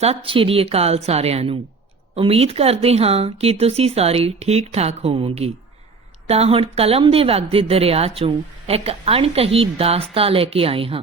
ਸਤਿ ਸ਼੍ਰੀ ਅਕਾਲ ਸਾਰਿਆਂ ਨੂੰ। ਉਮੀਦ ਕਰਦੇ ਹਾਂ ਕਿ ਤੁਸੀਂ ਸਾਰੇ ਠੀਕ ਠਾਕ ਹੋਵੋਗੇ। ਤਾਂ ਹੁਣ ਕਲਮ ਦੇ ਵਗਦੇ ਦਰਿਆ ਚੋਂ ਇੱਕ ਅਣਕਹੀ ਦਾਸਤਾ ਲੈ ਕੇ ਆਏ ਹਾਂ।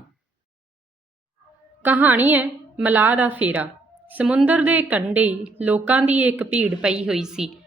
ਕਹਾਣੀ ਹੈ ਮਲਾਹ ਦਾ ਫੇਰਾ। ਸਮੁੰਦਰ ਦੇ ਕੰਢੇ ਲੋਕਾਂ ਦੀ ਇੱਕ ਭੀੜ ਪਈ ਹੋਈ ਸੀ।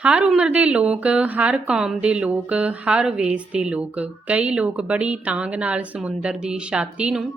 ਹਰ ਉਮਰ ਦੇ ਲੋਕ, ਹਰ ਕੌਮ ਦੇ ਲੋਕ, ਹਰ ਵੇਸ ਦੇ ਲੋਕ, ਕਈ ਲੋਕ ਬੜੀ ਤਾਂਗ ਨਾਲ ਸਮੁੰਦਰ ਦੀ ਛਾਤੀ ਨੂੰ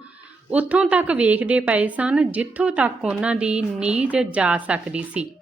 ਉੱਥੋਂ ਤੱਕ ਵੇਖਦੇ ਪਏ ਸਨ ਜਿੱਥੋਂ ਤੱਕ ਉਹਨਾਂ ਦੀ ਨੀਂਦ ਜਾ ਸਕਦੀ ਸੀ।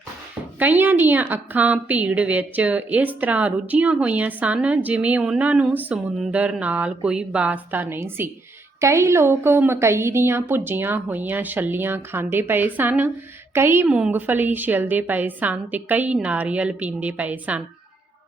ਕਈਆਂ ਦੀਆਂ ਅੱਖਾਂ ਭੀੜ ਵਿੱਚ ਇਸ ਤਰ੍ਹਾਂ ਰੁੱਝੀਆਂ ਹੋਈਆਂ ਸਨ ਜਿਵੇਂ ਉਹਨਾਂ ਨੂੰ ਸਮੁੰਦਰ ਨਾਲ ਕੋਈ ਵਾਸਤਾ ਨਹੀਂ ਸੀ। ਕਈ ਲੋਕ ਮਕਈ ਦੀਆਂ ਭੁੱਜੀਆਂ ਹੋਈਆਂ ਛੱਲੀਆਂ ਖਾਂਦੇ ਪਏ ਸਨ, ਕਈ ਮੂੰਗਫਲੀ ਛਿਲਦੇ ਪਏ ਸਨ ਤੇ ਕਈ ਨਾਰੀਅਲ ਪੀਂਦੇ ਪਏ ਸਨ।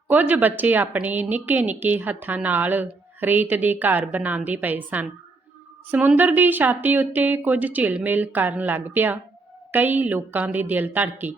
ਕੁਝ ਬੱਚੇ ਆਪਣੇ ਨਿੱਕੇ-ਨਿੱਕੇ ਹੱਥਾਂ ਨਾਲ ਰੇਤ ਦੇ ਘਰ ਬਣਾਉਂਦੇ ਪਏ ਸਨ। ਸਮੁੰਦਰ ਦੀ ਛਾਤੀ ਉੱਤੇ ਕੁਝ ਝਿਲਮਿਲ ਕਰਨ ਲੱਗ ਪਿਆ। ਕਈ ਲੋਕਾਂ ਦੇ ਦਿਲ ਧੜਕੇ।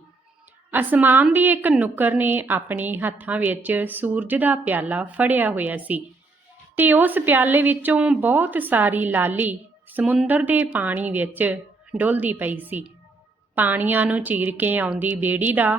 ਅਸਮਾਨ ਦੀ ਇੱਕ ਨੁੱਕਰ ਨੇ ਆਪਣੇ ਹੱਥਾਂ ਵਿੱਚ ਸੂਰਜ ਦਾ ਪਿਆਲਾ ਫੜਿਆ ਹੋਇਆ ਸੀ ਤੇ ਉਸ ਪਿਆਲੇ ਵਿੱਚੋਂ ਬਹੁਤ ਸਾਰੀ ਲਾਲੀ ਸਮੁੰਦਰ ਦੇ ਪਾਣੀ ਵਿੱਚ ਡੁੱਲਦੀ ਪਈ ਸੀ। ਪਾਣੀਆਂ ਨੂੰ ਚੀਰ ਕੇ ਆਉਂਦੀ ਬੇੜੀ ਦਾ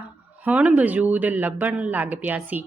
ਹੁਣ ਵਜੂਦ ਲੱਭਣ ਲੱਗ ਪਿਆ ਸੀ।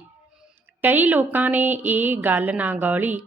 ਕਈ ਲੋਕਾਂ ਨੇ ਇਹ ਗੱਲ ਨਾ ਗੌਲੀ,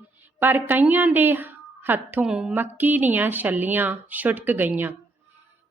ਪਰ ਕਈਆਂ ਦੇ ਹੱਥੋਂ ਮੱਕੀ ਦੀਆਂ ਛੱਲੀਆਂ ਛੁਟਕ ਗਈਆਂ।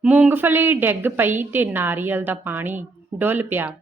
ਮੂੰਗਫਲੀ ਡਿੱਗ ਪਈ ਤੇ ਨਾਰੀਅਲ ਦਾ ਪਾਣੀ ਡੁੱਲ ਪਿਆ।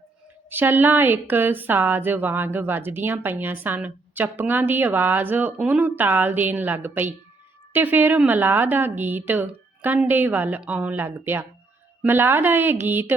ਛੱਲਾਂ ਇੱਕ ਸਾਜ਼ ਵਾਂਗ ਵੱਜਦੀਆਂ ਪਈਆਂ ਸਨ। ਚੱਪੀਆਂ ਦੀ ਆਵਾਜ਼ ਉਹਨੂੰ ਤਾਲ ਦੇਣ ਲੱਗ ਪਈ ਤੇ ਫਿਰ ਮਲਾਹ ਦਾ ਗੀਤ ਕੰਡੇ ਵੱਲ ਆਉਣ ਲੱਗ ਪਿਆ। ਮਲਾਹ ਦਾ ਇਹ ਗੀਤ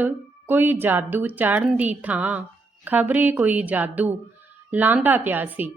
ਕੋਈ ਜਾਦੂ ਚੜਨ ਦੀ ਥਾਂ, ਖਬਰੇ ਕੋਈ ਜਾਦੂ ਲਾਂਦਾ ਪਿਆ ਸੀ।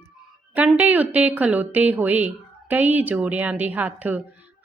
ਕੰਡੇ ਉੱਤੇ ਖਲੋਤੇ ਹੋਏ ਕਈ ਜੋੜਿਆਂ ਦੇ ਹੱਥ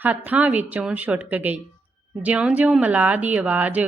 ਹੱਥਾਂ ਵਿੱਚੋਂ ਛੁਟਕ ਗਈ। ਜਿਉਂ-ਜਿਉਂ ਮਲਾਹ ਦੀ ਆਵਾਜ਼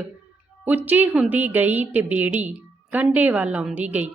ਉੱਚੀ ਹੁੰਦੀ ਗਈ ਤੇ ਬੇੜੀ ਕੰਢੇ ਵੱਲ ਆਉਂਦੀ ਗਈ।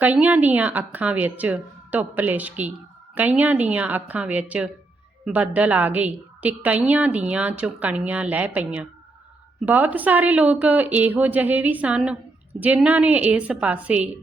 ਕਈਆਂ ਦੀਆਂ ਅੱਖਾਂ ਵਿੱਚ ਧੁੱਪ ਲਿਸ਼ਕੀ, ਕਈਆਂ ਦੀਆਂ ਅੱਖਾਂ ਵਿੱਚ ਬੱਦਲ ਆ ਗਏ ਤੇ ਕਈਆਂ ਦੀਆਂ ਚੁਕਣੀਆਂ ਲੈ ਪਈਆਂ। ਬਹੁਤ ਸਾਰੇ ਲੋਕ ਇਹੋ ਜਿਹੇ ਵੀ ਸਨ ਜਿਨ੍ਹਾਂ ਨੇ ਇਸ ਪਾਸੇ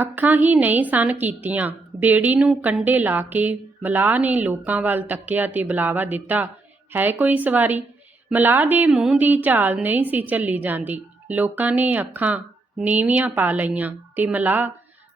ਅੱਖਾਂ ਹੀ ਨਹੀਂ ਸਨ ਕੀਤੀਆਂ। ਬੇੜੀ ਨੂੰ ਕੰਡੇ ਲਾ ਕੇ ਮਲਾਹ ਨੇ ਲੋਕਾਂ ਵੱਲ ਤੱਕਿਆ ਤੇ ਬੁਲਾਵਾ ਦਿੱਤਾ, ਹੈ ਕੋਈ ਸਵਾਰੀ? ਮਲਾਹ ਦੇ ਮੂੰਹ ਦੀ ਝਾਲ ਨਹੀਂ ਸੀ ਝੱਲੀ ਜਾਂਦੀ। ਲੋਕਾਂ ਨੇ ਅੱਖਾਂ ਨੀਵੀਆਂ ਪਾ ਲਈਆਂ ਤੇ ਮਲਾਹ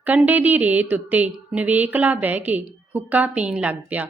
ਕੰਡੇ ਦੀ ਰੇਤ ਉੱਤੇ ਨਵੇਕਲਾ ਬਹਿ ਕੇ ਹੁੱਕਾ ਪੀਣ ਲੱਗ ਪਿਆ।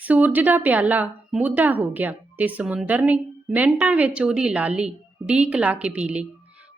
ਸੂਰਜ ਦਾ ਪਿਆਲਾ ਮੂਧਾ ਹੋ ਗਿਆ ਤੇ ਸਮੁੰਦਰ ਨੇ ਮਿੰਟਾਂ ਵਿੱਚ ਉਹਦੀ ਲਾਲੀ ਡੀਕ ਲਾ ਕੇ ਪੀ ਲਈ।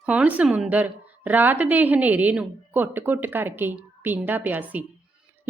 ਹੁਣ ਸਮੁੰਦਰ ਰਾਤ ਦੇ ਹਨੇਰੇ ਨੂੰ ਘੁੱਟ-ਘੁੱਟ ਕਰਕੇ ਪੀਂਦਾ ਪਿਆ ਸੀ।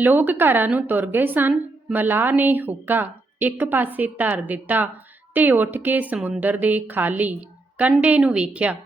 ਲੋਕ ਘਰਾਂ ਨੂੰ ਤੁਰ ਗਏ ਸਨ। ਮਲਾਹ ਨੇ ਹੁੱਕਾ ਇੱਕ ਪਾਸੇ ਧਰ ਦਿੱਤਾ ਤੇ ਉੱਠ ਕੇ ਸਮੁੰਦਰ ਦੇ ਖਾਲੀ ਕੰਢੇ ਨੂੰ ਵੇਖਿਆ।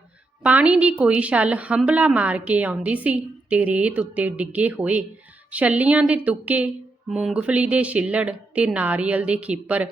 ਪਾਣੀ ਦੀ ਕੋਈ ਛੱਲ ਹੰਬਲਾ ਮਾਰ ਕੇ ਆਉਂਦੀ ਸੀ ਤੇ ਰੇਤ ਉੱਤੇ ਡਿੱਗੇ ਹੋਏ ਛੱਲੀਆਂ ਦੇ ਤੁੱਕੇ, ਮੂੰਗਫਲੀ ਦੇ ਛਿੱਲੜ ਤੇ ਨਾਰੀਅਲ ਦੇ ਖੀਪਰ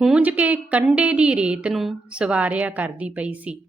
ਹੂੰਜ ਕੇ ਕੰਢੇ ਦੀ ਰੇਤ ਨੂੰ ਸਵਾਰਿਆ ਕਰਦੀ ਪਈ ਸੀ।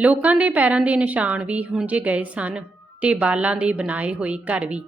ਲੋਕਾਂ ਦੇ ਪੈਰਾਂ ਦੇ ਨਿਸ਼ਾਨ ਵੀ ਹੂੰਜੇ ਗਏ ਸਨ ਤੇ ਬਾਲਾਂ ਦੇ ਬਣਾਏ ਹੋਏ ਘਰ ਵੀ।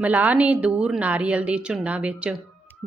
ਮਲਾਹ ਨੇ ਦੂਰ ਨਾਰੀਅਲ ਦੇ ਝੁੰਡਾਂ ਵਿੱਚ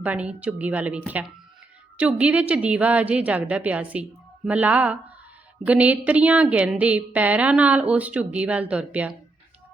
ਬਣੀ ਝੁੱਗੀ ਵੱਲ ਵੇਖਿਆ। ਝੁੱਗੀ ਵਿੱਚ ਦੀਵਾ ਅਜੇ ਜਗਦਾ ਪਿਆ ਸੀ। ਮਲਾਹ ਗਨੇਤਰੀਆਂ ਗੈਂਦੇ ਪੈਰਾਂ ਨਾਲ ਉਸ ਝੁੱਗੀ ਵੱਲ ਤੁਰ ਪਿਆ।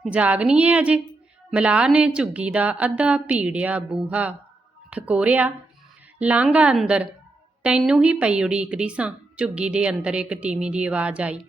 ਜਾਗਨੀ ਹੈ ਅਜੇ? ਮਲਾਹ ਨੇ ਝੁੱਗੀ ਦਾ ਅੱਧਾ ਭੀੜਿਆ ਬੂਹਾ ਠਕੋਰਿਆ। ਲਾਂਘਾ ਅੰਦਰ ਤੈਨੂੰ ਹੀ ਪਈ ਉਡੀਕਦੀ ਸਾਂ। ਝੁੱਗੀ ਦੇ ਅੰਦਰ ਇੱਕ ਤੀਵੀਂ ਦੀ ਆਵਾਜ਼ ਆਈ।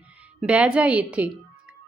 ਬਹਿ ਜਾਈ ਇੱਥੇ।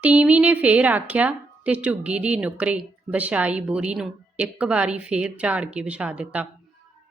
ਤੀਵੀਂ ਨੇ ਫੇਰ ਆਖਿਆ ਤੇ ਝੁੱਗੀ ਦੀ ਨੁਕਰੇ ਵਿਛਾਈ ਬੋਰੀ ਨੂੰ ਇੱਕ ਵਾਰੀ ਫੇਰ ਝਾੜ ਕੇ ਵਿਛਾ ਦਿੱਤਾ।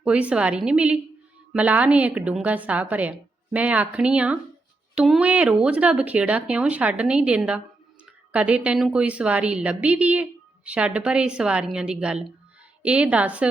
ਕੋਈ ਸਵਾਰੀ ਨਹੀਂ ਮਿਲੀ। ਮਲਾਹ ਨੇ ਇੱਕ ਡੂੰਘਾ ਸਾਹ ਭਰਿਆ। ਮੈਂ ਆਖਣੀ ਆ, ਤੂੰ ਇਹ ਰੋਜ਼ ਦਾ ਬਖੇੜਾ ਕਿਉਂ ਛੱਡ ਨਹੀਂ ਦਿੰਦਾ? ਕਦੇ ਤੈਨੂੰ ਕੋਈ ਸਵਾਰੀ ਲੱਭੀ ਵੀ ਏ? ਛੱਡ ਪਰੇ ਸਵਾਰੀਆਂ ਦੀ ਗੱਲ। ਇਹ ਦੱਸ,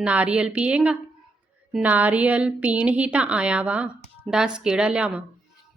ਨਾਰੀਅਲ ਪੀਏਗਾ? ਨਾਰੀਅਲ ਪੀਣ ਹੀ ਤਾਂ ਆਇਆ ਵਾਂ। ਦੱਸ ਕਿਹੜਾ ਲਿਆਵਾਂ?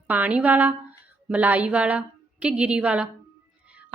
ਪਾਣੀ ਵਾਲਾ? ਮਲਾਈ ਵਾਲਾ ਕਿ ਗਿਰੀ ਵਾਲਾ?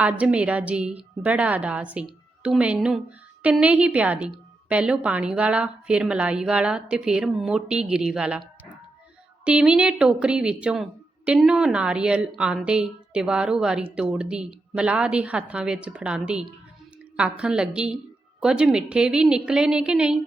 ਅੱਜ ਮੇਰਾ ਜੀ ਬੜਾ ਅਦਾਸ ਸੀ। ਤੂੰ ਮੈਨੂੰ ਤਿੰਨੇ ਹੀ ਪਿਆ ਦੀ। ਪਹਿਲੋਂ ਪਾਣੀ ਵਾਲਾ, ਫਿਰ ਮਲਾਈ ਵਾਲਾ ਤੇ ਫਿਰ ਮੋਟੀ ਗਿਰੀ ਵਾਲਾ। ਤੀਵੀਂ ਨੇ ਟੋਕਰੀ ਵਿੱਚੋਂ ਤਿੰਨੋਂ ਨਾਰੀਅਲ ਆਂਦੇ ਤੇ ਵਾਰੋ ਵਾਰੀ ਤੋੜਦੀ, ਮਲਾਹ ਦੇ ਹੱਥਾਂ ਵਿੱਚ ਫੜਾਂਦੀ। ਆਖਣ ਲੱਗੀ, ਕੁਝ ਮਿੱਠੇ ਵੀ ਨਿਕਲੇ ਨੇ ਕਿ ਨਹੀਂ?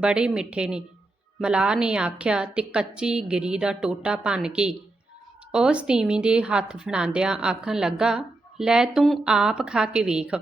ਬੜੇ ਮਿੱਠੇ ਨੇ। ਮਲਾਹ ਨੇ ਆਖਿਆ ਤੇ ਕੱਚੀ ਗਿਰੀ ਦਾ ਟੋਟਾ ਭੰਨ ਕੇ ਉਸ ਤੀਵੀਂ ਦੇ ਹੱਥ ਫੜਾਉਂਦਿਆਂ ਆਖਣ ਲੱਗਾ, ਲੈ ਤੂੰ ਆਪ ਖਾ ਕੇ ਵੇਖ।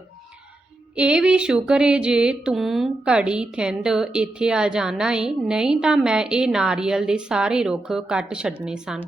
ਇਹ ਵੀ ਸ਼ੁਕਰ ਏ ਜੇ ਤੂੰ ਘੜੀ ਥਿੰਦ ਇੱਥੇ ਆ ਜਾਣਾ ਏ, ਨਹੀਂ ਤਾਂ ਮੈਂ ਇਹ ਨਾਰੀਅਲ ਦੇ ਸਾਰੇ ਰੁੱਖ ਕੱਟ ਛੱਡਨੇ ਸਨ।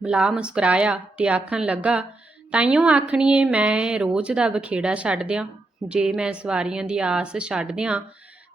ਮਲਾ ਮੁਸਕਰਾਇਆ ਤੇ ਆਖਣ ਲੱਗਾ, ਤਾਈਓ ਆਖਣੀਏ ਮੈਂ ਰੋਜ਼ ਦਾ ਬਖੇੜਾ ਛੱਡ ਦਿਆਂ। ਜੇ ਮੈਂ ਸਵਾਰੀਆਂ ਦੀ ਆਸ ਛੱਡ ਦਿਆਂ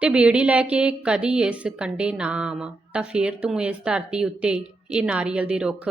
ਤੇ ਬੇੜੀ ਲੈ ਕੇ ਕਦੀ ਇਸ ਕੰਡੇ ਨਾ ਆਵਾਂ, ਤਾਂ ਫੇਰ ਤੂੰ ਇਸ ਧਰਤੀ ਉੱਤੇ ਇਹ ਨਾਰੀਅਲ ਦੇ ਰੁੱਖ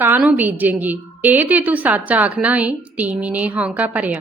ਕਾਹਨੂੰ ਬੀਜੇਂਗੀ? ਇਹ ਤੇ ਤੂੰ ਸੱਚ ਆਖਣਾ ਏ, ਤੀਵੀਂ ਨੇ ਹੌਂਕਾ ਭਰਿਆ।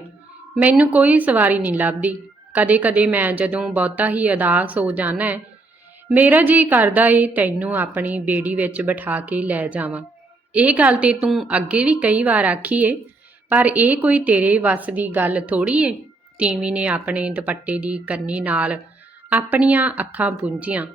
ਮੈਨੂੰ ਕੋਈ ਸਵਾਰੀ ਨਹੀਂ ਲੱਭਦੀ। ਕਦੇ ਕਦੇ ਮੈਂ ਜਦੋਂ ਬਹੁਤਾ ਹੀ ਉਦਾਸ ਹੋ ਜਾਣਾ ਮੇਰਾ ਜੀ ਕਰਦਾ ਏ, ਤੈਨੂੰ ਆਪਣੀ ਬੇੜੀ ਵਿੱਚ ਬਿਠਾ ਕੇ ਲੈ ਜਾਵਾਂ। ਇਹ ਗੱਲ ਤੇ ਤੂੰ ਅੱਗੇ ਵੀ ਕਈ ਵਾਰ ਆਖੀ ਏ, ਪਰ ਇਹ ਕੋਈ ਤੇਰੇ ਵੱਸ ਦੀ ਗੱਲ ਥੋੜੀ ਏ। ਤੀਵੀਂ ਨੇ ਆਪਣੇ ਦੁਪੱਟੇ ਦੀ ਕੰਨੀ ਨਾਲ ਆਪਣੀਆਂ ਅੱਖਾਂ ਪੂੰਝੀਆਂ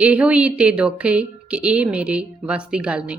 ਇਹੋ ਹੀ ਤੇ ਦੁੱਖ ਏ ਕਿ ਇਹ ਮੇਰੇ ਵੱਸ ਦੀ ਗੱਲ ਨਹੀਂ।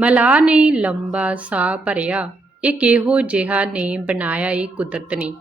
ਮਲਾਹ ਨੇ ਲੰਬਾ ਸਾਹ ਭਰਿਆ। ਇਹ ਕਿਹੋ ਜਿਹਾ ਨੇ ਬਣਾਇਆ ਇਹ ਕੁਦਰਤ ਨੇ।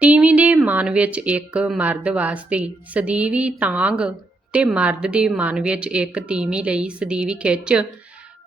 ਤੀਵੀਂ ਦੇ ਮਨ ਵਿੱਚ ਇੱਕ ਮਰਦ ਵਾਸਤੇ ਸਦੀਵੀ ਤਾਂਗ ਤੇ ਮਰਦ ਦੇ ਮਨ ਵਿੱਚ ਇੱਕ ਤੀਵੀਂ ਲਈ ਸਦੀਵੀ ਖਿੱਚ।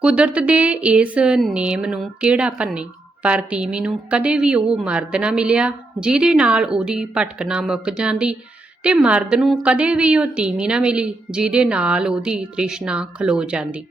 ਕੁਦਰਤ ਦੇ ਇਸ ਨੇਮ ਨੂੰ ਕਿਹੜਾ ਭੰਨੇ? ਪਰ ਤੀਵੀਂ ਨੂੰ ਕਦੇ ਵੀ ਉਹ ਮਰਦ ਨਾ ਮਿਲਿਆ, ਜਿਹਦੇ ਨਾਲ ਉਹਦੀ ਭਟਕਣਾ ਮੁੱਕ ਜਾਂਦੀ ਤੇ ਮਰਦ ਨੂੰ ਕਦੇ ਵੀ ਉਹ ਤੀਵੀਂ ਨਾ ਮਿਲੀ, ਜਿਹਦੇ ਨਾਲ ਉਹਦੀ ਤ੍ਰਿਸ਼ਨਾ ਖਲੋ ਜਾਂਦੀ।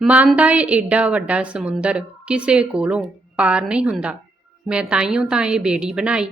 ਮਨ ਦਾ ਇਹ ਏਡਾ ਵੱਡਾ ਸਮੁੰਦਰ ਕਿਸੇ ਕੋਲੋਂ ਪਾਰ ਨਹੀਂ ਹੁੰਦਾ। ਮੈਂ ਤਾਈਓ ਤਾਂ ਇਹ ਬੇੜੀ ਬਣਾਈ,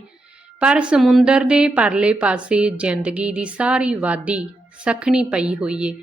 ਪਰ ਸਮੁੰਦਰ ਦੇ ਪਰਲੇ ਪਾਸੇ ਜ਼ਿੰਦਗੀ ਦੀ ਸਾਰੀ ਵਾਦੀ ਸਖਣੀ ਪਈ ਹੋਈ ਏ।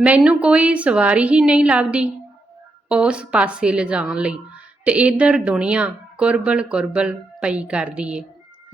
ਮੈਨੂੰ ਕੋਈ ਸਵਾਰੀ ਹੀ ਨਹੀਂ ਲੱਭਦੀ ਉਸ ਪਾਸੇ ਲਿਜਾਣ ਲਈ ਤੇ ਇਧਰ ਦੁਨੀਆ ਕੁਰਬਲ ਕੁਰਬਲ ਪਈ ਕਰਦੀ ਏ।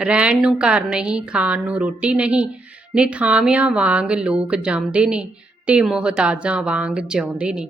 ਰਹਿਣ ਨੂੰ ਘਰ ਨਹੀਂ, ਖਾਣ ਨੂੰ ਰੋਟੀ ਨਹੀਂ, ਨਿਥਾਵਿਆਂ ਵਾਂਗ ਲੋਕ ਜੰਮਦੇ ਨੇ ਤੇ ਮੁਹਤਾਜਾਂ ਵਾਂਗ ਜਿਉਂਦੇ ਨੇ।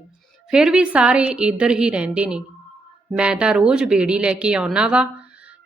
ਫਿਰ ਵੀ ਸਾਰੇ ਇੱਧਰ ਹੀ ਰਹਿੰਦੇ ਨੇ। ਮੈਂ ਤਾਂ ਰੋਜ਼ ਬੇੜੀ ਲੈ ਕੇ ਆਉਣਾ ਵਾ।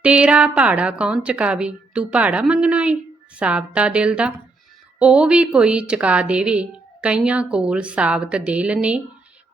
ਤੇਰਾ ਭਾੜਾ ਕੌਣ ਚੁਕਾਵੇ? ਤੂੰ ਭਾੜਾ ਮੰਗਣਾ ਏ, ਸਾਬਤਾ ਦਿਲ ਦਾ। ਉਹ ਵੀ ਕੋਈ ਚੁਕਾ ਦੇਵੇ, ਕਈਆਂ ਕੋਲ ਸਾਬਤ ਦਿਲ ਨੇ।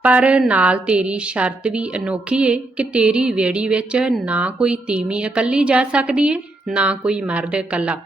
ਪਰ ਨਾਲ ਤੇਰੀ ਸ਼ਰਤ ਵੀ ਅਨੋਖੀ ਏ ਕਿ ਤੇਰੀ ਵੇੜੀ ਵਿੱਚ ਨਾ ਕੋਈ ਤੀਵੀਂ ਇਕੱਲੀ ਜਾ ਸਕਦੀ ਏ, ਨਾ ਕੋਈ ਮਰਦ ਇਕੱਲਾ।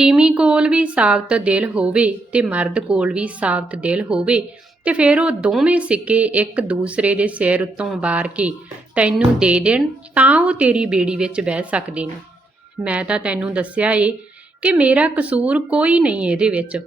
ਤੀਵੀਂ ਕੋਲ ਵੀ ਸਾਬਤ ਦਿਲ ਹੋਵੇ ਤੇ ਮਰਦ ਕੋਲ ਵੀ ਸਾਬਤ ਦਿਲ ਹੋਵੇ ਤੇ ਫਿਰ ਉਹ ਦੋਵੇਂ ਸਿੱਕੇ ਇੱਕ ਦੂਸਰੇ ਦੇ ਸਿਰ ਉੱਤੋਂ ਵਾਰ ਕੇ ਤੈਨੂੰ ਦੇ ਦੇਣ ਤਾਂ ਉਹ ਤੇਰੀ ਬੇੜੀ ਵਿੱਚ ਬਹਿ ਸਕਦੇ ਨੇ। ਮੈਂ ਤਾਂ ਤੈਨੂੰ ਦੱਸਿਆ ਏ ਕਿ ਮੇਰਾ ਕਸੂਰ ਕੋਈ ਨਹੀਂ ਇਹਦੇ ਵਿੱਚ।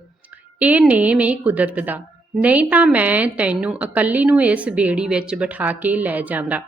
ਇਹ ਨੇਮ ਏ ਕੁਦਰਤ ਦਾ। ਨਹੀਂ ਤਾਂ ਮੈਂ ਤੈਨੂੰ ਇਕੱਲੀ ਨੂੰ ਇਸ ਬੇੜੀ ਵਿੱਚ ਬਿਠਾ ਕੇ ਲੈ ਜਾਂਦਾ।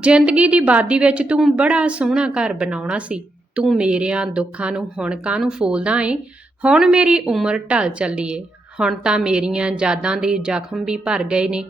ਜ਼ਿੰਦਗੀ ਦੀ ਬਾਦੀ ਵਿੱਚ ਤੂੰ ਬੜਾ ਸੋਹਣਾ ਘਰ ਬਣਾਉਣਾ ਸੀ। ਤੂੰ ਮੇਰਿਆਂ ਦੁੱਖਾਂ ਨੂੰ ਹੁਣ ਕਾਹਨੂੰ ਫੋਲਦਾ ਏ। ਹੁਣ ਮੇਰੀ ਉਮਰ ਢਲ ਚੱਲੀ ਏ। ਹੁਣ ਤਾਂ ਮੇਰੀਆਂ ਯਾਦਾਂ ਦੇ ਜ਼ਖਮ ਵੀ ਭਰ ਗਏ ਨੇ।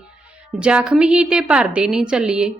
ਜ਼ਖਮ ਹੀ ਤੇ ਭਰਦੇ ਨਹੀਂ ਚੱਲੀਏ।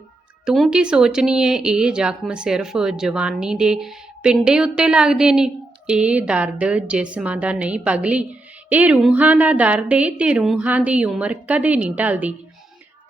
ਤੂੰ ਕੀ ਸੋਚਣੀ ਏ? ਇਹ ਜ਼ਖਮ ਸਿਰਫ ਜਵਾਨੀ ਦੇ ਪਿੰਡੇ ਉੱਤੇ ਲੱਗਦੇ ਨੇ। ਇਹ ਦਰਦ ਜਿਸਮਾਂ ਦਾ ਨਹੀਂ ਪਗਲੀ। ਇਹ ਰੂਹਾਂ ਦਾ ਦਰਦ ਏ ਤੇ ਰੂਹਾਂ ਦੀ ਉਮਰ ਕਦੇ ਨਹੀਂ ਢਲਦੀ।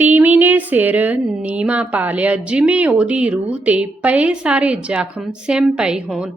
ਤੀਵੀਂ ਨੇ ਸਿਰ ਨੀਵਾ ਪਾ ਲਿਆ, ਜਿਵੇਂ ਉਹਦੀ ਰੂਹ ਤੇ ਪਏ ਸਾਰੇ ਜ਼ਖਮ ਸਿਮ ਪਏ ਹੋਣ।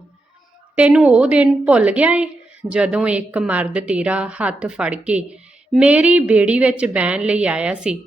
ਤੈਨੂੰ ਉਹ ਦਿਨ ਭੁੱਲ ਗਿਆ ਏ? ਜਦੋਂ ਇੱਕ ਮਰਦ ਤੇਰਾ ਹੱਥ ਫੜ ਕੇ ਮੇਰੀ ਬੇੜੀ ਵਿੱਚ ਬਹਿਣ ਲਈ ਆਇਆ ਸੀ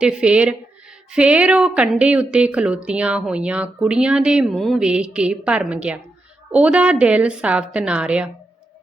ਤੇ ਫੇਰ ਫੇਰ ਉਹ ਕੰਡੇ ਉੱਤੇ ਖਲੋਤੀਆਂ ਹੋਈਆਂ ਕੁੜੀਆਂ ਦੇ ਮੂੰਹ ਵੇਖ ਕੇ ਭਰਮ ਗਿਆ। ਉਹਦਾ ਦਿਲ ਸਾਫ਼ ਨਾ ਰਿਹਾ।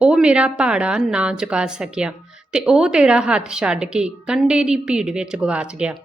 ਉਹ ਮੇਰਾ ਭਾੜਾ ਨਾ ਚੁਕਾ ਸਕਿਆ ਤੇ ਉਹ ਤੇਰਾ ਹੱਥ ਛੱਡ ਕੇ ਕੰਡੇ ਦੀ ਭੀੜ ਵਿੱਚ ਗਵਾਚ ਗਿਆ।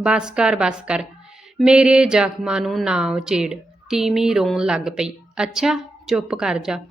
ਬਸ ਕਰ ਬਸ ਕਰ। ਮੇਰੇ ਜ਼ਖਮਾਂ ਨੂੰ ਨਾ ਉਚੇੜ। ਤੀਵੀਂ ਰੋਣ ਲੱਗ ਪਈ। ਅੱਛਾ, ਚੁੱਪ ਕਰ ਜਾ।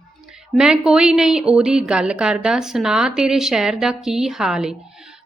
ਮੈਂ ਕੋਈ ਨਹੀਂ ਉਹਦੀ ਗੱਲ ਕਰਦਾ। ਸੁਣਾ ਤੇਰੇ ਸ਼ਹਿਰ ਦਾ ਕੀ ਹਾਲ ਏ?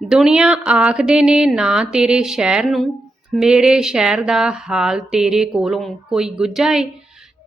ਦੁਨੀਆ ਆਖਦੇ ਨੇ ਨਾ ਤੇਰੇ ਸ਼ਹਿਰ ਨੂੰ। ਮੇਰੇ ਸ਼ਹਿਰ ਦਾ ਹਾਲ ਤੇਰੇ ਕੋਲੋਂ ਕੋਈ ਗੁੱਝਾ ਏ?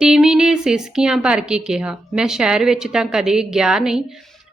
ਤੀਵੀਂ ਨੇ ਸਿਸਕੀਆਂ ਭਰ ਕੇ ਕਿਹਾ, ਮੈਂ ਸ਼ਹਿਰ ਵਿੱਚ ਤਾਂ ਕਦੇ ਗਿਆ ਨਹੀਂ।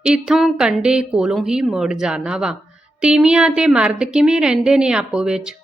ਇੱਥੋਂ ਕੰਡੇ ਕੋਲੋਂ ਹੀ ਮੁੜ ਜਾਣਾ ਵਾ। ਤੀਵੀਆਂ ਤੇ ਮਰਦ ਕਿਵੇਂ ਰਹਿੰਦੇ ਨੇ ਆਪੋ ਵਿੱਚ?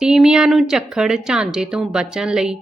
ਤੀਵੀਆਂ ਨੂੰ ਝੱਖੜ ਝਾਂਜੇ ਤੋਂ ਬਚਣ ਲਈ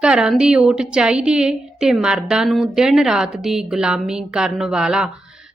ਘਰਾਂ ਦੀ ਓਟ ਚਾਹੀਦੀ ਏ ਤੇ ਮਰਦਾਂ ਨੂੰ ਦਿਨ ਰਾਤ ਦੀ ਗੁਲਾਮੀ ਕਰਨ ਵਾਲਾ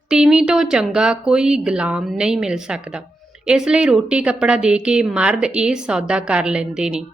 ਤੀਵੀਂ ਤੋਂ ਚੰਗਾ ਕੋਈ ਗੁਲਾਮ ਨਹੀਂ ਮਿਲ ਸਕਦਾ। ਇਸ ਲਈ ਰੋਟੀ ਕੱਪੜਾ ਦੇ ਕੇ ਮਰਦ ਇਹ ਸੌਦਾ ਕਰ ਲੈਂਦੇ ਨੇ।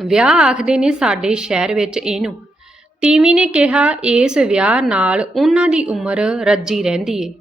ਵਿਆਹ ਆਖਦੇ ਨੇ ਸਾਡੇ ਸ਼ਹਿਰ ਵਿੱਚ ਇਹਨੂੰ। ਤੀਵੀਂ ਨੇ ਕਿਹਾ, ਇਸ ਵਿਆਹ ਨਾਲ ਉਹਨਾਂ ਦੀ ਉਮਰ ਰੱਜੀ ਰਹਿੰਦੀ ਏ।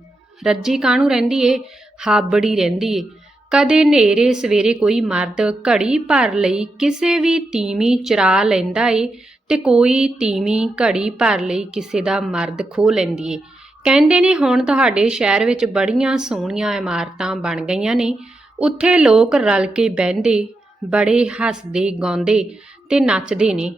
ਰੱਜੀ ਕਾਹਨੂੰ ਰਹਿੰਦੀ ਏ? ਹਾਬੜੀ ਰਹਿੰਦੀ ਏ। ਕਦੇ ਨੇਰੇ ਸਵੇਰੇ ਕੋਈ ਮਰਦ ਘੜੀ ਭਰ ਲਈ ਕਿਸੇ ਵੀ ਤੀਵੀਂ ਚਰਾ ਲੈਂਦਾ ਏ ਤੇ ਕੋਈ ਤੀਵੀਂ ਘੜੀ ਭਰ ਲਈ ਕਿਸੇ ਦਾ ਮਰਦ ਖੋ ਲੈਂਦੀ ਏ। ਕਹਿੰਦੇ ਨੇ ਹੁਣ ਤੁਹਾਡੇ ਸ਼ਹਿਰ ਵਿੱਚ ਬੜੀਆਂ ਸੋਹਣੀਆਂ ਇਮਾਰਤਾਂ ਬਣ ਗਈਆਂ ਨੇ। ਉੱਥੇ ਲੋਕ ਰਲ ਕੇ ਬਹਿੰਦੇ, ਬੜੇ ਹੱਸਦੇ, ਗਾਉਂਦੇ ਤੇ ਨੱਚਦੇ ਨੇ।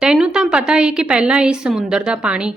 ਤੈਨੂੰ ਤਾਂ ਪਤਾ ਏ ਕਿ ਪਹਿਲਾਂ ਇਹ ਸਮੁੰਦਰ ਦਾ ਪਾਣੀ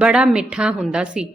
ਬੜਾ ਮਿੱਠਾ ਹੁੰਦਾ ਸੀ।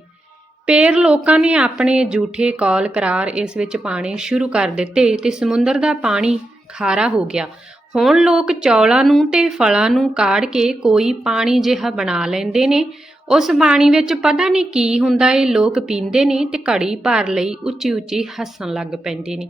ਪੇਰ ਲੋਕਾਂ ਨੇ ਆਪਣੇ ਝੂਠੇ ਕੌਲ ਕਰਾਰ ਇਸ ਵਿੱਚ ਪਾਣੇ ਸ਼ੁਰੂ ਕਰ ਦਿੱਤੇ ਤੇ ਸਮੁੰਦਰ ਦਾ ਪਾਣੀ ਖਾਰਾ ਹੋ ਗਿਆ। ਹੁਣ ਲੋਕ ਚੌਲਾਂ ਨੂੰ ਤੇ ਫਲਾਂ ਨੂੰ ਕਾੜ ਕੇ ਕੋਈ ਪਾਣੀ ਜਿਹਾ ਬਣਾ ਲੈਂਦੇ ਨੇ। ਉਸ ਪਾਣੀ ਵਿੱਚ ਪਤਾ ਨਹੀਂ ਕੀ ਹੁੰਦਾ ਏ, ਲੋਕ ਪੀਂਦੇ ਨੇ ਤੇ ਘੜੀ ਭਰ ਲਈ ਉੱਚੀ ਉੱਚੀ ਹੱਸਣ ਲੱਗ ਪੈਂਦੇ ਨੇ।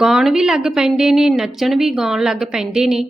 ਗਾਉਣ ਵੀ ਲੱਗ ਪੈਂਦੇ ਨੇ, ਨੱਚਣ ਵੀ ਗਾਉਣ ਲੱਗ ਪੈਂਦੇ ਨੇ।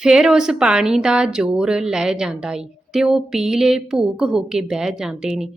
ਫਿਰ ਉਸ ਪਾਣੀ ਦਾ ਜ਼ੋਰ ਲੈ ਜਾਂਦਾ ਏ ਤੇ ਉਹ ਪੀ ਪੀਲੇ ਭੂਕ ਹੋ ਕੇ ਬਹਿ ਜਾਂਦੇ ਨੇ।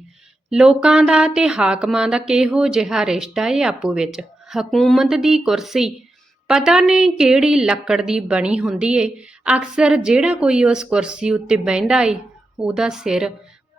ਲੋਕਾਂ ਦਾ ਤੇ ਹਾਕਮਾਂ ਦਾ ਕਿਹੋ ਜਿਹਾ ਰਿਸ਼ਤਾ ਏ ਆਪੋ ਵਿੱਚ? ਹਕੂਮਤ ਦੀ ਕੁਰਸੀ। ਪਤਾ ਨਹੀਂ ਕਿਹੜੀ ਲੱਕੜ ਦੀ ਬਣੀ ਹੁੰਦੀ ਏ। ਅਕਸਰ ਜਿਹੜਾ ਕੋਈ ਉਸ ਕੁਰਸੀ ਉੱਤੇ ਬਹਿੰਦਾ ਏ, ਉਹਦਾ ਸਿਰ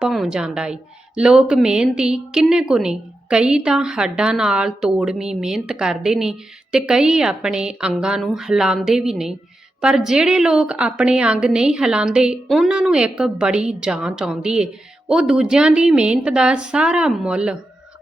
ਭੌਂ ਜਾਂਦਾ ਏ। ਲੋਕ ਮਿਹਨਤੀ ਕਿੰਨੇ ਕੁ ਨੇ। ਕਈ ਤਾਂ ਹੱਡਾਂ ਨਾਲ ਤੋੜਵੀਂ ਮਿਹਨਤ ਕਰਦੇ ਨੇ ਤੇ ਕਈ ਆਪਣੇ ਅੰਗਾਂ ਨੂੰ ਹਿਲਾਉਂਦੇ ਵੀ ਨਹੀਂ ਪਰ ਜਿਹੜੇ ਲੋਕ ਆਪਣੇ ਅੰਗ ਨਹੀਂ ਹਿਲਾਉਂਦੇ, ਉਹਨਾਂ ਨੂੰ ਇੱਕ ਬੜੀ ਜਾਂਚ ਆਉਂਦੀ ਏ। ਉਹ ਦੂਜਿਆਂ ਦੀ ਮਿਹਨਤ ਦਾ ਸਾਰਾ ਮੁੱਲ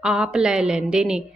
ਆਪ ਲੈ ਲੈਂਦੇ ਨੇ।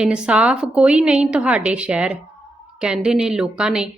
ਇਨਸਾਫ ਕੋਈ ਨਹੀਂ ਤੁਹਾਡੇ ਸ਼ਹਿਰ, ਕਹਿੰਦੇ ਨੇ ਲੋਕਾਂ ਨੇ।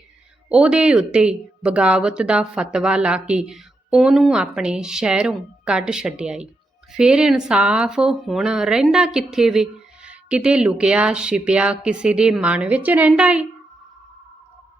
ਉਹਦੇ ਉੱਤੇ ਬਗਾਵਤ ਦਾ ਫਤਵਾ ਲਾ ਕੇ ਉਹਨੂੰ ਆਪਣੇ ਸ਼ਹਿਰੋਂ ਕੱਢ ਛੱਡਿਆ ਈ। ਫਿਰ ਇਨਸਾਫ ਹੁਣ ਰਹਿੰਦਾ ਕਿੱਥੇ ਵੇ? ਕਿਤੇ ਲੁਕਿਆ ਛਿਪਿਆ ਕਿਸੇ ਦੇ ਮਨ ਵਿੱਚ ਰਹਿੰਦਾ ਏ?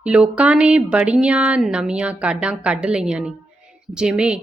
ਲੋਕਾਂ ਨੇ ਬੜੀਆਂ ਨਵੀਆਂ ਕਾਢਾਂ ਕੱਢ ਲਈਆਂ ਨੇ। ਜਿਵੇਂ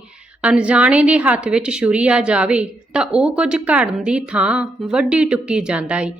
ਅਣਜਾਣੇ ਦੇ ਹੱਥ ਵਿੱਚ ਛੁਰੀ ਆ ਜਾਵੇ ਤਾਂ ਉਹ ਕੁਝ ਘੜਨ ਦੀ ਥਾਂ ਵੱਡੀ ਟੁੱਕੀ ਜਾਂਦਾ ਏ।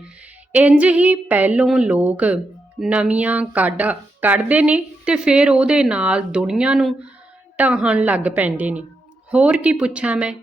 ਇੰਜ ਹੀ ਪਹਿਲੋਂ ਲੋਕ ਨਵੀਆਂ ਕਾਢਾਂ ਕੱਢਦੇ ਨੇ ਤੇ ਫਿਰ ਉਹਦੇ ਨਾਲ ਦੁਨੀਆ ਨੂੰ ਢਾਹਣ ਲੱਗ ਪੈਂਦੇ ਨੇ। ਹੋਰ ਕੀ ਪੁੱਛਾਂ ਮੈਂ?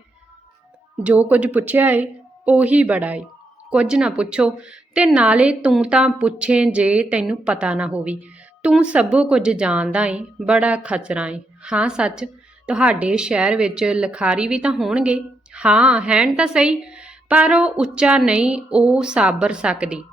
ਜੋ ਕੁਝ ਪੁੱਛਿਆ ਏ, ਉਹੀ ਬੜਾ ਏ। ਕੁਝ ਨਾ ਪੁੱਛੋ ਤੇ ਨਾਲੇ ਤੂੰ ਤਾਂ ਪੁੱਛੇ ਜੇ ਤੈਨੂੰ ਪਤਾ ਨਾ ਹੋਵੇ। ਤੂੰ ਸਭੋ ਕੁਝ ਜਾਣਦਾ ਏ, ਬੜਾ ਖਚਰਾ ਏ। ਹਾਂ, ਸੱਚ, ਤੁਹਾਡੇ ਸ਼ਹਿਰ ਵਿੱਚ ਲਖਾਰੀ ਵੀ ਤਾਂ ਹੋਣਗੇ। ਹਾਂ, ਹੈਣ ਤਾਂ ਸਹੀ, ਪਰ ਉਹ ਉੱਚਾ ਨਹੀਂ, ਉਹ ਸਾਬਰ ਸਕਦੀ।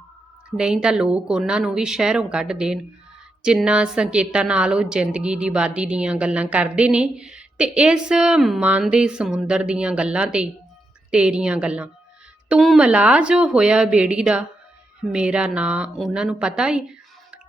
ਨਹੀਂ ਤਾਂ ਲੋਕ ਉਹਨਾਂ ਨੂੰ ਵੀ ਸ਼ਹਿਰੋਂ ਕੱਢ ਦੇਣ। ਜਿੰਨਾ ਸੰਕੇਤਾਂ ਨਾਲ ਉਹ ਜ਼ਿੰਦਗੀ ਦੀ ਬਾਦੀ ਦੀਆਂ ਗੱਲਾਂ ਕਰਦੇ ਨੇ ਤੇ ਇਸ ਮਨ ਦੇ ਸਮੁੰਦਰ ਦੀਆਂ ਗੱਲਾਂ ਤੇ ਤੇਰੀਆਂ ਗੱਲਾਂ। ਤੂੰ ਮਲਾ ਜੋ ਹੋਇਆ ਬੇੜੀ ਦਾ। ਮੇਰਾ ਨਾਂ ਉਹਨਾਂ ਨੂੰ ਪਤਾ ਈ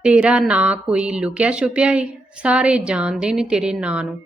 ਤੇਰਾ ਨਾਂ ਕੋਈ ਲੁਕਿਆ ਛੁਪਿਆ ਏ, ਸਾਰੇ ਜਾਣਦੇ ਨੇ ਤੇਰੇ ਨਾਂ ਨੂੰ।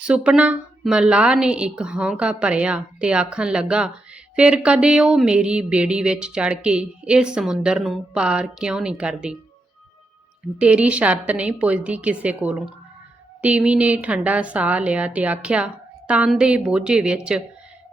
ਸੁਪਨਾ ਮਲਾ ਨੇ ਇੱਕ ਹੌਂਕਾ ਭਰਿਆ ਤੇ ਆਖਣ ਲੱਗਾ, ਫਿਰ ਕਦੇ ਉਹ ਮੇਰੀ ਬੇੜੀ ਵਿੱਚ ਚੜ ਕੇ ਇਸ ਸਮੁੰਦਰ ਨੂੰ ਪਾਰ ਕਿਉਂ ਨਹੀਂ ਕਰਦੀ? ਤੇਰੀ ਸ਼ਰਤ ਨਹੀਂ ਪੁੱਜਦੀ ਕਿਸੇ ਕੋਲੋਂ। ਤੀਵੀ ਨੇ ਠੰਡਾ ਸਾਹ ਲਿਆ ਤੇ ਆਖਿਆ ਤਨ ਦੇ ਬੋਝੇ ਵਿੱਚ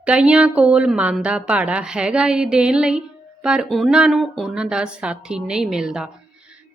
ਕਈਆਂ ਕੋਲ ਮਨ ਦਾ ਭਾੜਾ ਹੈਗਾ ਇਹ ਦੇਣ ਲਈ, ਪਰ ਉਹਨਾਂ ਨੂੰ ਉਹਨਾਂ ਦਾ ਸਾਥੀ ਨਹੀਂ ਮਿਲਦਾ।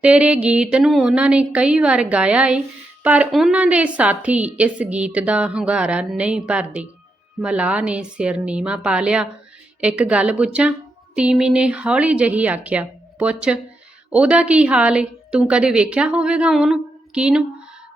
ਤੇਰੇ ਗੀਤ ਨੂੰ ਉਹਨਾਂ ਨੇ ਕਈ ਵਾਰ ਗਾਇਆ ਏ, ਪਰ ਉਹਨਾਂ ਦੇ ਸਾਥੀ ਇਸ ਗੀਤ ਦਾ ਹੰਗਾਰਾ ਨਹੀਂ ਭਰਦੇ। ਮਲਾਹ ਨੇ ਸਿਰ ਨੀਵਾ ਪਾ ਲਿਆ। ਇੱਕ ਗੱਲ ਪੁੱਛਾਂ ਤੀਮੀ ਨੇ ਹੌਲੀ ਜਹੀ ਆਖਿਆ, ਪੁੱਛ, ਉਹਦਾ ਕੀ ਹਾਲ ਏ? ਤੂੰ ਕਦੇ ਵੇਖਿਆ ਹੋਵੇਗਾ ਉਹਨੂੰ? ਕਿਹਨੂੰ?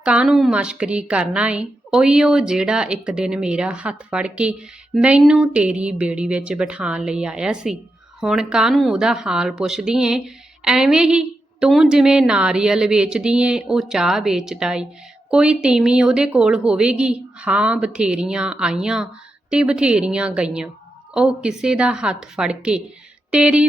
ਕਾਹਨੂੰ ਮਸ਼ਕਰੀ ਕਰਨਾ ਏ? ਉਹੀ ਉਹ ਜਿਹੜਾ ਇੱਕ ਦਿਨ ਮੇਰਾ ਹੱਥ ਫੜ ਕੇ ਮੈਨੂੰ ਤੇਰੀ ਬੇੜੀ ਵਿੱਚ ਬਿਠਾਉਣ ਲਈ ਆਇਆ ਸੀ। ਹੁਣ ਕਾਹਨੂੰ ਉਹਦਾ ਹਾਲ ਪੁੱਛਦੀ ਏ? ਐਵੇਂ ਹੀ ਤੂੰ ਜਿਵੇਂ ਨਾਰੀਅਲ ਵੇਚਦੀ ਏ, ਉਹ ਚਾਹ ਵੇਚਦਾ ਏ ਕੋਈ ਤੀਵੀਂ ਉਹਦੇ ਕੋਲ ਹੋਵੇਗੀ? ਹਾਂ, ਬਥੇਰੀਆਂ ਆਈਆਂ ਤੇ ਬਥੇਰੀਆਂ ਗਈਆਂ। ਉਹ ਕਿਸੇ ਦਾ ਹੱਥ ਫੜ ਕੇ ਤੇਰੀ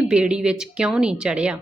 ਬੇੜੀ ਵਿੱਚ ਕਿਉਂ ਨਹੀਂ ਚੜਿਆ?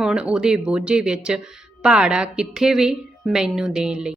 ਹੁਣ ਉਹਦੇ ਬੋਝੇ ਵਿੱਚ ਪਹਾੜਾ ਕਿੱਥੇ ਵੇ ਮੈਨੂੰ ਦੇਣ ਲਈ?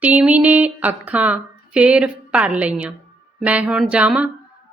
ਤੀਵੀਂ ਨੇ ਅੱਖਾਂ ਫੇਰ ਭਰ ਲਈਆਂ। ਮੈਂ ਹੁਣ ਜਾਵਾਂ?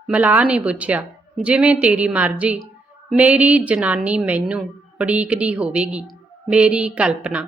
ਮਲਾਹ ਨੇ ਪੁੱਛਿਆ, ਜਿਵੇਂ ਤੇਰੀ ਮਰਜ਼ੀ। ਮੇਰੀ ਜਨਾਨੀ ਮੈਨੂੰ ਉਡੀਕਦੀ ਹੋਵੇਗੀ। ਮੇਰੀ ਕਲਪਨਾ।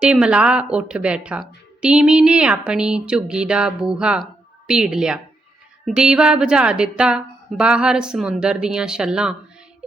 ਤੇ ਮਲਾਹ ਉੱਠ ਬੈਠਾ। ਤੀਮੀ ਨੇ ਆਪਣੀ ਝੁੱਗੀ ਦਾ ਬੂਹਾ ਭੀੜ ਲਿਆ। ਦੀਵਾ ਬੁਝਾ ਦਿੱਤਾ। ਬਾਹਰ ਸਮੁੰਦਰ ਦੀਆਂ ਛੱਲਾਂ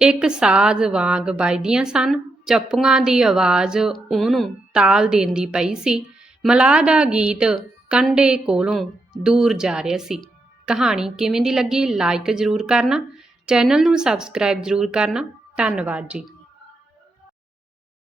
ਇੱਕ ਸਾਜ਼ ਵਾਂਗ ਵੱਜਦੀਆਂ ਸਨ। ਚੱਪੂਆਂ ਦੀ ਆਵਾਜ਼ ਉਹਨੂੰ ਤਾਲ ਦੇਂਦੀ ਪਈ ਸੀ। ਮਲਾਹ ਦਾ ਗੀਤ ਕੰਡੇ ਕੋਲੋਂ ਦੂਰ ਜਾ ਰਿਹਾ ਸੀ। ਕਹਾਣੀ ਕਿਵੇਂ ਦੀ ਲੱਗੀ? ਲਾਈਕ ਜ਼ਰੂਰ ਕਰਨਾ। ਚੈਨਲ ਨੂੰ ਸਬਸਕ੍ਰਾਈਬ ਜ਼ਰੂਰ ਕਰਨਾ। ਧੰਨਵਾਦ ਜੀ।